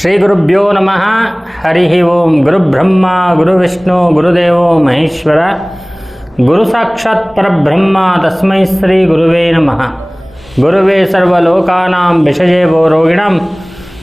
ಶ್ರೀ ಗುರುಭ್ಯೋ ನಮಃ ಹರಿ ಓಂ ಗುರುಬ್ರಹ್ಮ ಗುರುವಿಷ್ಣು ಗುರುದೇವೋ ಮಹೇಶ್ವರ ಗುರು ಸಾಕ್ಷಾತ್ ಪರಬ್ರಹ್ಮ ತಸ್ಮೈ ಶ್ರೀ ಗುರುವೇ ನಮಃ ಗುರುವೇ ಸರ್ವಲೋಕಾನಾಂ ವಿಷಯೇವೋ ರೋಗಿಣಾಂ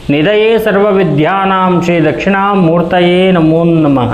ನಿಧಯೇ ಸರ್ವವಿದ್ಯಾನಾಂ ಶ್ರೀ ದಕ್ಷಿಣಾಮೂರ್ತಯೇ ನಮೋ ನಮಃ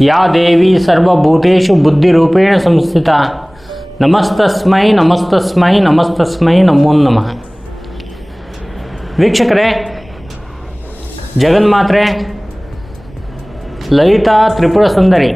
ಯಾ ದೇವಿ ಸರ್ವಭೂತೇಷು ಬುದ್ಧಿರೂಪೇಣ ಸಂಸ್ಥಿತ ನಮಸ್ತಸ್ಮೈ ನಮಸ್ತಸ್ಮೈ ನಮಸ್ತಸ್ಮೈ ನಮೋ ನಮಃ ವೀಕ್ಷಕರೇ ಜಗನ್ಮಾತ್ರೆ ಲಲಿತಾ ತ್ರಿಪುರ ಸುಂದರಿ.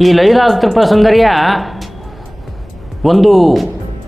ಈ ಲಲಿತಾ ತ್ರಿಪುರ ಸುಂದರಿಯ ಒಂದು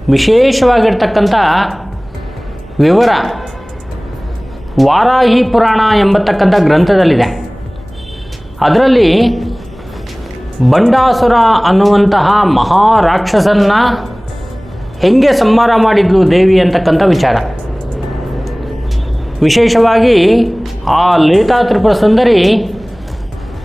ವಿಶೇಷವಾಗಿರ್ತಕ್ಕಂಥ ವಿವರ ವಾರಾಹಿ ಪುರಾಣ ಎಂಬತಕ್ಕಂಥ ಗ್ರಂಥದಲ್ಲಿದೆ. ಅದರಲ್ಲಿ ಬಂಡಾಸುರ ಅನ್ನುವಂತಹ ಮಹಾರಾಕ್ಷಸನ್ನ ಹೆಂಗೆ ಸಂಹಾರ ಮಾಡಿದ್ಲು ದೇವಿ ಅಂತಕ್ಕಂಥ ವಿಚಾರ. ವಿಶೇಷವಾಗಿ ಆ ಲಲಿತಾ ತ್ರಿಪುರ ಸುಂದರಿ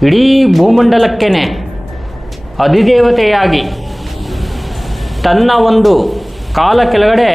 ಇಡೀ ಭೂಮಂಡಲಕ್ಕೇನೆ ಅಧಿದೇವತೆಯಾಗಿ ತನ್ನ ಒಂದು ಕಾಲ ಕೆಳಗಡೆ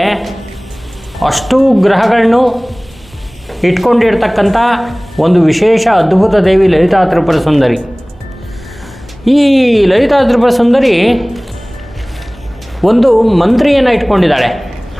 ಅಷ್ಟೂ ಗ್ರಹಗಳನ್ನು ಇಟ್ಕೊಂಡಿರ್ತಕ್ಕಂಥ ಒಂದು ವಿಶೇಷ ಅದ್ಭುತ ದೇವಿ ಲಲಿತಾ ತ್ರಿಪುರ ಸುಂದರಿ. ಈ ಲಲಿತಾ ತ್ರಿಪುರ ಸುಂದರಿ ಒಂದು ಮಂತ್ರಿಯನ್ನು ಇಟ್ಕೊಂಡಿದ್ದಾಳೆ.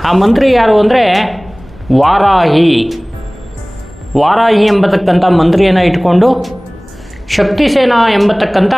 ಆ ಮಂತ್ರಿ ಯಾರು ಅಂದರೆ ವಾರಾಹಿ. ವಾರಾಹಿ ಎಂಬತಕ್ಕಂಥ ಮಂತ್ರಿಯನ್ನು ಇಟ್ಕೊಂಡು ಶಕ್ತಿಸೇನಾ ಎಂಬತಕ್ಕಂಥ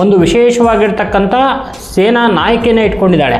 ಒಂದು ವಿಶೇಷವಾಗಿರ್ತಕ್ಕಂಥ ಸೇನಾ ನಾಯಕಿಯನ್ನು ಇಟ್ಕೊಂಡಿದ್ದಾಳೆ.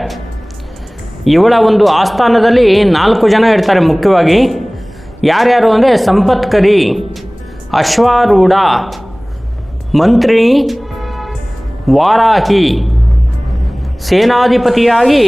ಇವಳ ಒಂದು ಆಸ್ಥಾನದಲ್ಲಿ ನಾಲ್ಕು ಜನ ಇರ್ತಾರೆ ಮುಖ್ಯವಾಗಿ. ಯಾರ್ಯಾರು ಅಂದರೆ ಸಂಪತ್ಕರಿ ಅಶ್ವಾರೂಢ, ಮಂತ್ರಿ, ವಾರಾಹಿ, ಸೇನಾಧಿಪತಿಯಾಗಿ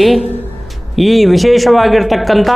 ಈ ವಿಶೇಷವಾಗಿರ್ತಕ್ಕಂಥ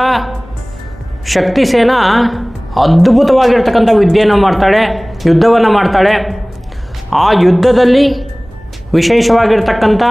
ಶಕ್ತಿ ಸೇನಾ ಅದ್ಭುತವಾಗಿರ್ತಕ್ಕಂಥ ವಿದ್ಯೆಯನ್ನು ಮಾಡ್ತಾಳೆ, ಯುದ್ಧವನ್ನು ಮಾಡ್ತಾಳೆ. ಆ ಯುದ್ಧದಲ್ಲಿ ವಿಶೇಷವಾಗಿರ್ತಕ್ಕಂಥ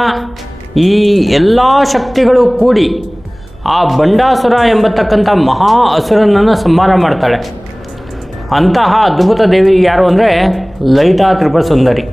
ಈ ಎಲ್ಲ ಶಕ್ತಿಗಳು ಕೂಡಿ ಆ ಬಂಡಾಸುರ ಎಂಬತಕ್ಕಂಥ ಮಹಾ ಅಸುರನನ್ನು ಸಂಹಾರ ಮಾಡ್ತಾಳೆ. ಅಂತಹ ಅದ್ಭುತ ದೇವಿ ಯಾರು ಅಂದರೆ ಲಲಿತಾ ತ್ರಿಪುರ ಸುಂದರಿ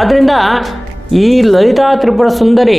ಆದ್ದರಿಂದ ಈ ಲಲಿತಾ ತ್ರಿಪುರ ಸುಂದರಿ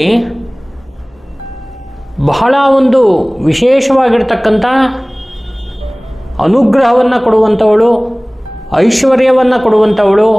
ಬಹಳ ಒಂದು ವಿಶೇಷವಾಗಿರ್ತಕ್ಕಂಥ ಅನುಗ್ರಹವನ್ನು ಕೊಡುವಂಥವಳು ಐಶ್ವರ್ಯವನ್ನು ಕೊಡುವಂಥವಳು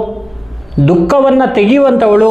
ದುಃಖವನ್ನು ತೆಗೆಯುವಂಥವಳು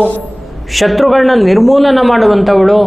ಶತ್ರುಗಳನ್ನ ನಿರ್ಮೂಲನ ಮಾಡುವಂಥವಳು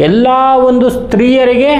ಎಲ್ಲ ಒಂದು ಸ್ತ್ರೀಯರಿಗೆ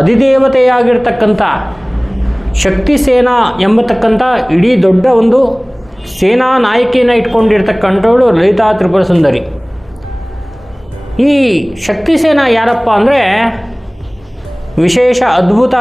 ಅಧಿದೇವತೆಯಾಗಿರ್ತಕ್ಕಂಥ ಶಕ್ತಿ ಸೇನಾ ಎಂಬತಕ್ಕಂಥ ಇಡೀ ದೊಡ್ಡ ಒಂದು ಸೇನಾ ನಾಯಕಿಯನ್ನು ಇಟ್ಕೊಂಡಿರ್ತಕ್ಕಂಥವಳು ಲಲಿತಾ ತ್ರಿಪುರ ಸುಂದರಿ ಈ ಶಕ್ತಿ ಸೇನಾ ಯಾರಪ್ಪ ಅಂದರೆ ವಿಶೇಷ ಅದ್ಭುತ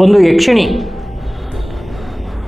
ಒಂದು ಯಕ್ಷಿಣಿ.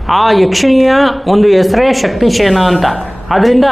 ಆ ಯಕ್ಷಿಣಿಯ ಒಂದು ಹೆಸರೇ ಶಕ್ತಿ ಸೇನಾ ಅಂತ. ಆದ್ದರಿಂದ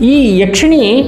ಈ ಯಕ್ಷಿಣಿ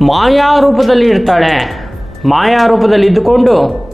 ಮಾಯಾ ರೂಪದಲ್ಲಿ ಇರ್ತಾಳೆ. ಮಾಯಾ ರೂಪದಲ್ಲಿ ಇದ್ದುಕೊಂಡು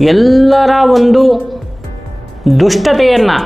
ಎಲ್ಲರ ಒಂದು ದುಷ್ಟತೆಯನ್ನು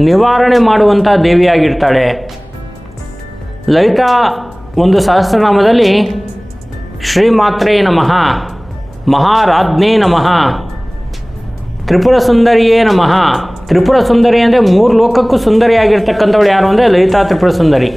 ನಿವಾರಣೆ ಮಾಡುವಂಥ ದೇವಿಯಾಗಿರ್ತಾಳೆ. ಲಲಿತಾ ಒಂದು ಸಹಸ್ರನಾಮದಲ್ಲಿ ಶ್ರೀಮಾತ್ರೇ ನಮಃ. ಮಹಾರಾಜ್ಞೇ ನಮಃ. ತ್ರಿಪುರ ಸುಂದರಿಯೇ ನಮಃ. ತ್ರಿಪುರ ಸುಂದರಿ ಅಂದರೆ ಮೂರು ಲೋಕಕ್ಕೂ ಸುಂದರಿಯಾಗಿರ್ತಕ್ಕಂಥವಳು ಯಾರು ಅಂದರೆ ಲಲಿತಾ ತ್ರಿಪುರ ಸುಂದರಿ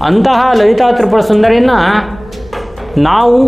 ಅಂತಹ ಲಲಿತಾ ತ್ರಿಪುರ ಸುಂದರಿಯನ್ನು ನಾವು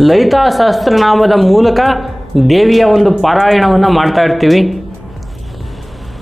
ಲಲಿತಾ ಸಹಸ್ರನಾಮದ ಮೂಲಕ ದೇವಿಯ ಒಂದು ಪಾರಾಯಣವನ್ನು ಮಾಡ್ತಾ ಇರ್ತೀವಿ.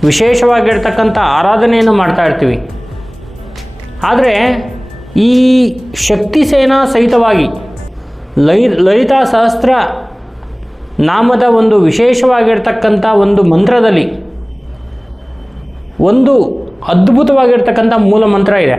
ವಿಶೇಷವಾಗಿರ್ತಕ್ಕಂಥ ಆರಾಧನೆಯನ್ನು ಮಾಡ್ತಾ ಇರ್ತೀವಿ. ಆದರೆ ಈ ಶಕ್ತಿ ಸೇನಾ ಸಹಿತವಾಗಿ ಲೈ ಲಲಿತಾ ಸಹಸ್ರ ನಾಮದ ಒಂದು ವಿಶೇಷವಾಗಿರ್ತಕ್ಕಂಥ ಒಂದು ಮಂತ್ರದಲ್ಲಿ ಒಂದು ಅದ್ಭುತವಾಗಿರ್ತಕ್ಕಂಥ ಮೂಲ ಮಂತ್ರ ಇದೆ.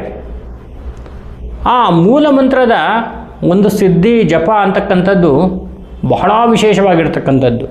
ಆ ಮೂಲ ಮಂತ್ರದ ಒಂದು ಸಿದ್ಧಿ, ಜಪ ಅಂತಕ್ಕಂಥದ್ದು ಬಹಳ ವಿಶೇಷವಾಗಿರ್ತಕ್ಕಂಥದ್ದು.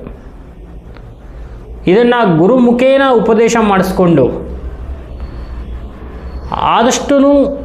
ಇದನ್ನು ಗುರುಮುಖೇನ ಉಪದೇಶ ಮಾಡಿಸ್ಕೊಂಡು ಆದಷ್ಟು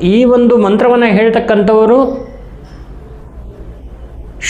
ಈ ಒಂದು ಮಂತ್ರವನ್ನು ಹೇಳ್ತಕ್ಕಂಥವರು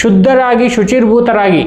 ಶುದ್ಧರಾಗಿ, ಶುಚಿರ್ಭೂತರಾಗಿ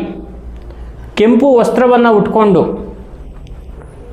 ಕೆಂಪು ವಸ್ತ್ರವನ್ನು ಉಟ್ಕೊಂಡು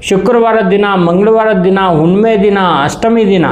ಶುಕ್ರವಾರದ ದಿನ ಮಂಗಳವಾರದ ದಿನ, ಹುಣ್ಮೆ ದಿನ, ಅಷ್ಟಮಿ ದಿನ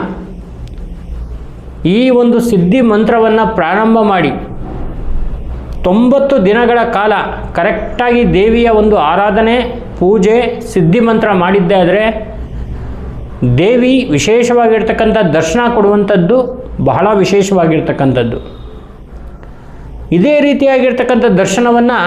ಈ ಒಂದು ಸಿದ್ಧಿ ಮಂತ್ರವನ್ನು ಪ್ರಾರಂಭ ಮಾಡಿ ತೊಂಬತ್ತು ದಿನಗಳ ಕಾಲ ಕರೆಕ್ಟಾಗಿ ದೇವಿಯ ಒಂದು ಆರಾಧನೆ, ಪೂಜೆ, ಸಿದ್ಧಿ ಮಂತ್ರ ಮಾಡಿದ್ದೇ ಆದರೆ ದೇವಿ ವಿಶೇಷವಾಗಿರ್ತಕ್ಕಂಥ ದರ್ಶನ ಕೊಡುವಂಥದ್ದು ಬಹಳ ವಿಶೇಷವಾಗಿರ್ತಕ್ಕಂಥದ್ದು. ಇದೇ ರೀತಿಯಾಗಿರ್ತಕ್ಕಂಥ ದರ್ಶನವನ್ನು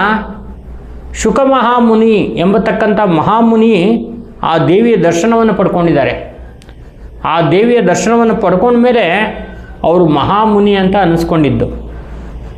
ಶುಕಮಹಾಮುನಿ ಎಂಬತಕ್ಕಂಥ ಮಹಾಮುನಿ ಆ ದೇವಿಯ ದರ್ಶನವನ್ನು ಪಡ್ಕೊಂಡಿದ್ದಾರೆ. ಆ ದೇವಿಯ ದರ್ಶನವನ್ನು ಪಡ್ಕೊಂಡ ಮೇಲೆ ಅವರು ಮಹಾಮುನಿ ಅಂತ ಅನ್ನಿಸ್ಕೊಂಡಿದ್ದು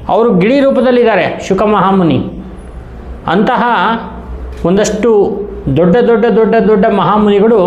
ಅವರು ಗಿಳಿ ರೂಪದಲ್ಲಿದ್ದಾರೆ ಶುಕ ಮಹಾಮುನಿ ಅಂತಹ ಒಂದಷ್ಟು ದೊಡ್ಡ ದೊಡ್ಡ ದೊಡ್ಡ ದೊಡ್ಡ ಮಹಾಮುನಿಗಳು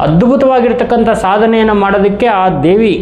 ಅದ್ಭುತವಾಗಿರ್ತಕ್ಕಂಥ ಸಾಧನೆಯನ್ನು ಮಾಡೋದಕ್ಕೆ ಆ ದೇವಿ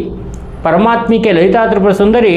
ಪರಮಾತ್ಮಿಕೆ ಲಲಿತಾತ್ರಿಪುರ ಸುಂದರಿ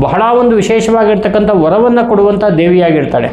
ಬಹಳ ಒಂದು ವಿಶೇಷವಾಗಿರ್ತಕ್ಕಂಥ ವರವನ್ನು ಕೊಡುವಂಥ ದೇವಿಯಾಗಿರ್ತಾಳೆ.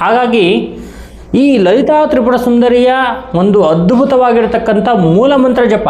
ಹಾಗಾಗಿ ಈ ಲಲಿತಾ ತ್ರಿಪುರ ಸುಂದರಿಯ ಒಂದು ಅದ್ಭುತವಾಗಿರ್ತಕ್ಕಂಥ ಮೂಲ ಮಂತ್ರ ಜಪ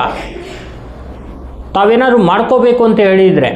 ತಾವೇನಾದ್ರು ಮಾಡ್ಕೋಬೇಕು ಅಂತ ಹೇಳಿದರೆ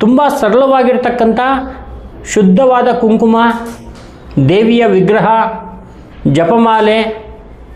ತುಂಬ ಸರಳವಾಗಿರ್ತಕ್ಕಂಥ ಶುದ್ಧವಾದ ಕುಂಕುಮ, ದೇವಿಯ ವಿಗ್ರಹ, ಜಪಮಾಲೆ,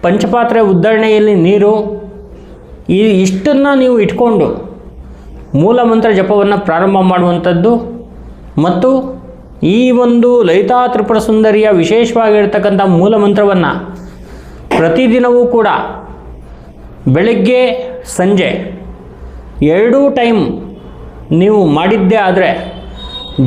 ಪಂಚಪಾತ್ರೆ ಉದ್ದರಣೆಯಲ್ಲಿ ನೀರು, ಈ ಇಷ್ಟನ್ನು ನೀವು ಇಟ್ಕೊಂಡು ಮೂಲ ಮಂತ್ರ ಜಪವನ್ನು ಪ್ರಾರಂಭ ಮಾಡುವಂಥದ್ದು. ಮತ್ತು ಈ ಒಂದು ಲಲಿತಾ ತ್ರಿಪುರ ಸುಂದರಿಯ ವಿಶೇಷವಾಗಿರ್ತಕ್ಕಂಥ ಮೂಲ ಮಂತ್ರವನ್ನು ಪ್ರತಿದಿನವೂ ಕೂಡ ಬೆಳಗ್ಗೆ, ಸಂಜೆ ಎರಡೂ ಟೈಮ್ ನೀವು ಮಾಡಿದ್ದೇ ಆದರೆ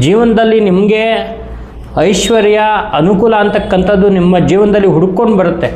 ಜೀವನದಲ್ಲಿ ನಿಮಗೆ ಐಶ್ವರ್ಯ, ಅನುಕೂಲ ಅಂತಕ್ಕಂಥದ್ದು ನಿಮ್ಮ ಜೀವನದಲ್ಲಿ ಹುಡುಕೊಂಡು ಬರುತ್ತೆ.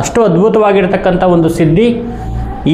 ಅಷ್ಟು ಅದ್ಭುತವಾಗಿರ್ತಕ್ಕಂಥ ಒಂದು ಸಿದ್ಧಿ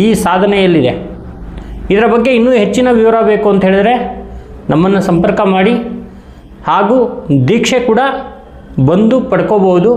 ಈ ಸಾಧನೆಯಲ್ಲಿದೆ. ಇದರ ಬಗ್ಗೆ ಇನ್ನೂ ಹೆಚ್ಚಿನ ವಿವರ ಬೇಕು ಅಂತ ಹೇಳಿದರೆ ನಮ್ಮನ್ನು ಸಂಪರ್ಕ ಮಾಡಿ ಹಾಗೂ ದೀಕ್ಷೆ ಕೂಡ ಬಂದು ಪಡ್ಕೋಬೋದು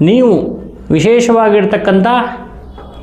ನೀವು ವಿಶೇಷವಾಗಿರ್ತಕ್ಕಂಥ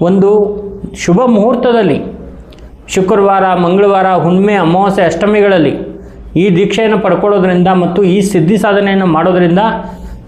ಒಂದು ಶುಭ ಮುಹೂರ್ತದಲ್ಲಿ ಶುಕ್ರವಾರ, ಮಂಗಳವಾರ, ಹುಣ್ಣಿಮೆ, ಅಮಾವಾಸ್ಯೆ, ಅಷ್ಟಮಿಗಳಲ್ಲಿ ಈ ದೀಕ್ಷೆಯನ್ನು ಪಡ್ಕೊಳ್ಳೋದ್ರಿಂದ ಮತ್ತು ಈ ಸಿದ್ಧಿ ಸಾಧನೆಯನ್ನು ಮಾಡೋದರಿಂದ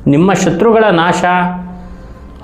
ನಿಮ್ಮ ಶತ್ರುಗಳ ನಾಶ,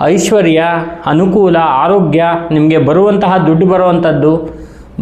ಐಶ್ವರ್ಯ, ಅನುಕೂಲ, ಆರೋಗ್ಯ ನಿಮಗೆ ಬರುವಂತಹ ದುಡ್ಡು ಬರುವಂಥದ್ದು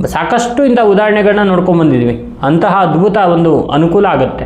ಸಾಕಷ್ಟು ಇಂಥ ಉದಾಹರಣೆಗಳನ್ನ ನೋಡ್ಕೊಂಬಂದಿದ್ವಿ ಅಂತಹ ಅದ್ಭುತ ಒಂದು ಅನುಕೂಲ ಆಗುತ್ತೆ.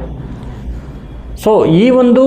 ಸೊ ಈ ಒಂದು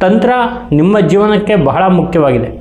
ತಂತ್ರ ನಿಮ್ಮ ಜೀವನಕ್ಕೆ ಬಹಳ ಮುಖ್ಯವಾಗಿದೆ.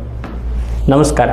ನಮಸ್ಕಾರ.